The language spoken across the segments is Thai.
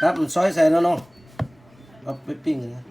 ครับมันซอยใส่แล้วเนาะเอาไปปิ้งนะ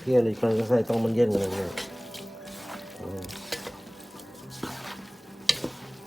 เพี้ยนี่มันก็ใส่ต้องมันเย็นกันเลยอืม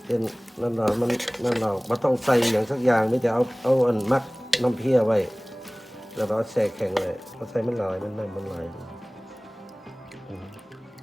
เป็นนั่นเรามันนั่นเราไม่ต้องใส่อย่างสักอย่างไม่แต่เอาเอาอันมักน้ำเพี้ยไว้ แล้วเราแช่แข็งไว้เราใส่มันลายมันนั่นมันลายอืม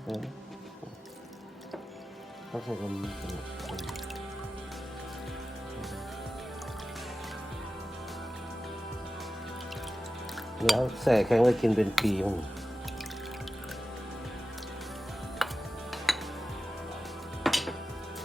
อืมเขาใส่กัน เดี๋ยวแส่แข็งไว้กินเป็นปีมัน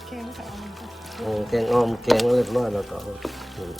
แกงกับเอามันค่ะโอ้แกงอ้อมแกงเรียบร้อยแล้วก็เอาอืม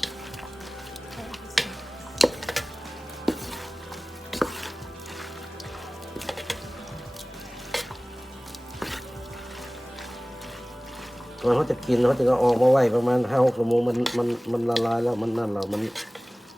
ก่อนเขาจะกินเขาจะเอาออกมาไว้ประมาณห้าหกชั่วโมงมันมันมันละลายแล้วมันนั่นแล้วมัน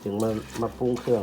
ถึงมามาปรุงเครื่อง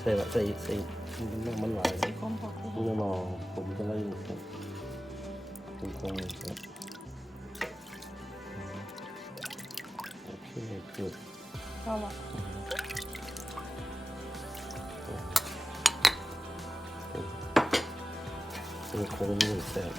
ใส่ละใส่อีกใส่อีกมันมันหลายใส่ความพอดีไม่มองผมจะไล่ผมคงโอเคจุดเอาอะมันคงไม่แซ่บ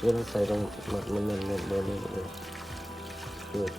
เวลาใส่ต้องมันมันมันมันมันมันมันจุด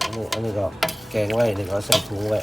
อันนี้อันนี้ก็ แกงไว้นี่ก็ใส่ถุงไว้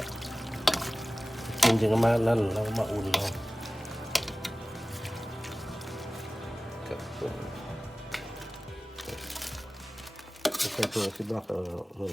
กินจึงมานั่นแล้วมาอุ่นเอากับใส่ตัวสิบล็อกเออมัน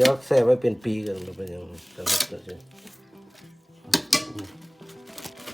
ยอกแซ่ไว้เป็นปีกันหรือเป็นยังไงแต่ว่าจะ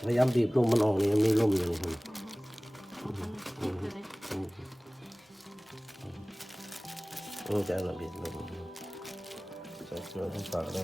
พยายามบีบลมมันออกนี่ยังมีลมอยู่นี่ครับอืมจะเอาบีบลม ใส่เกลือทั้งปากได้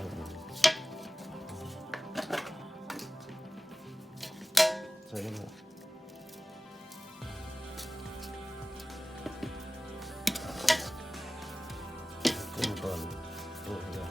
ใส่กันกุ้งก่อนกุ้งก่อน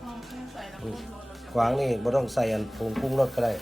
เอาแค่ใส่แล้วก็โรยแล้วกวางนี่ไม่ต้องใส่อันปรุงปรุงรสก็ได้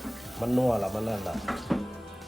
มันนัวละมันนั่นละ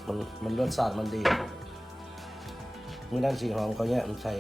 มันมันรสชาติมันดีมือนั่นสีหอมเขาเนี่ยมันใส่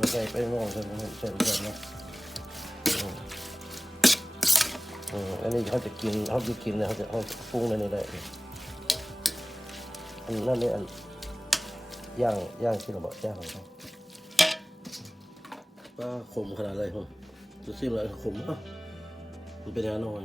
มันใส่ไปม่วงใส่มันใส่เพื่เนี่ย อืมอันนี้เขาจะกินเขาจะกินเนี่ยเขาจะเขาปรุงในนี้ได้อันนั่นนี่อันย่างย่างที่เราบอกย่างของเขาก็ขมขนาดเลยผมดูซิมันขมเนาะมันเป็นยาโนอน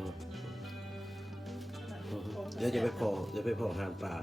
เดี๋ยวจะไปพอเดี๋ยวไปพอหานป่า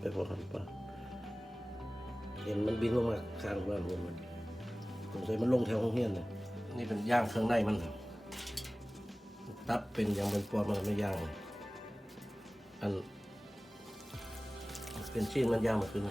ไปพอหานป่าเห็นมันบินลงมาข้างบ้านผมมันผมใส่มันลงแถวห้องเฮียนเลยนี่เป็นย่างเครื่องในมันครับ ตับเป็นอย่างเป็นปอดมันไม่ยางอันเป็นชิ้นมันยางมาขึ้น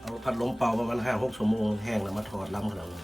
เอาพัดลมเป่าประมาณห้าหกชั่วโมงแห้งแล้วมาถอดล้ำขนาดนั้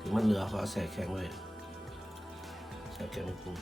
ถึงมันเหลือเขาเอใส่แข็งไว้ใส่แข็งปรุง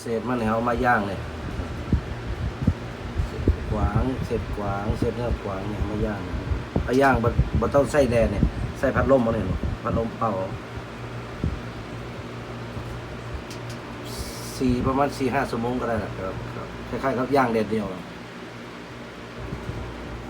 เศษมันเนี่ยเอามาย่างเลยเศษกวางเศษกวางเศษเนื้อกวางเนี่ยมาย่างเอาย่างบบ่ต้องใส่แดดเนี่ยใส่พัดลมมาเลยเนาะพัดลมเป่าสี่ประมาณสี่ห้าชั่วโมงก็ได้แหละครับครับคล้ายๆกับย่างแดดเดียวอะ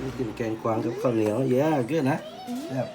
นี่กินแกงกวางกับข้าวเหนียวเยอะเกินนะแบบ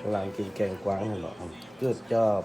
กำลังกินแกงกวางนี่หรอเกิดจอบ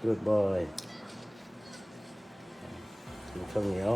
เกิดบอยกิน ข้าวเหนียว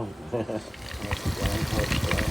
ทอดกวาง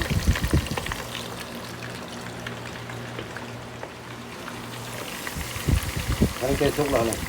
อันนี้แกงทุกเราเนี่ย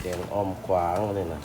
แกงออมกวางเลยนะ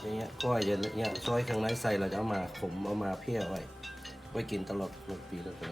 อย่างเงี้ยก้อยจะเนี่ยซอยข้างในใส่เราจะเอามาขมเอามาเพี้ยไว้ไว้กินตลอดหนึ่งปีแล้วก็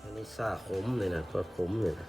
อันนี้ซาขมเลยนะก็ขมเลยนะ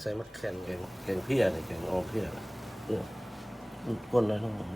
ใส่มะแขนแกงแกงเพี้ยเนี่ยแกงออมเพี้ยเนี่ย มันก้นแล้วทั้งหมด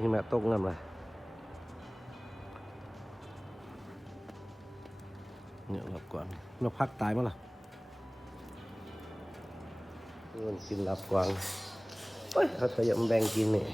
นี่แม่ตกน้ำเลยเนี่ยรับก่อนเราพักตายมั้ยล่ะมันกินรับกวางเฮ้ยเขาจะยำแบ่งกินนี่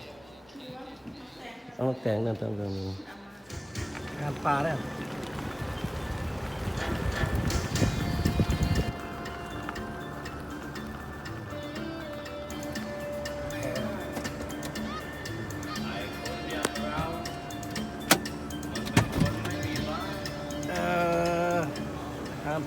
เอาแกงนั่นตั้งเรื่องนึงงานปลาเนี่ย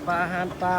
ปลาหานปลา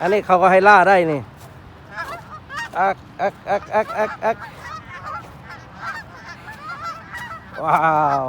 อันนี้เขาก็ให้ล่าได้นี่อักอักอักอักอักอักว้าว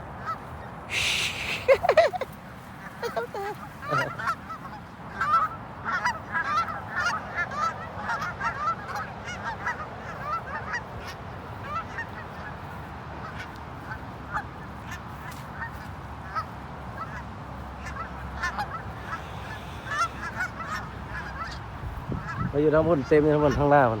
มาอยู่ทั้งบนเต็มอยู่ทั้งบนทั้งหน้ามัน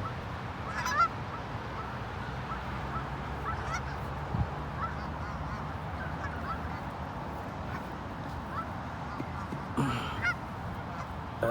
เอ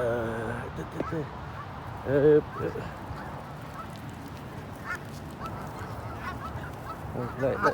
อตึ๊ดตึ๊ดตึ๊ดเออเออเออได้ได้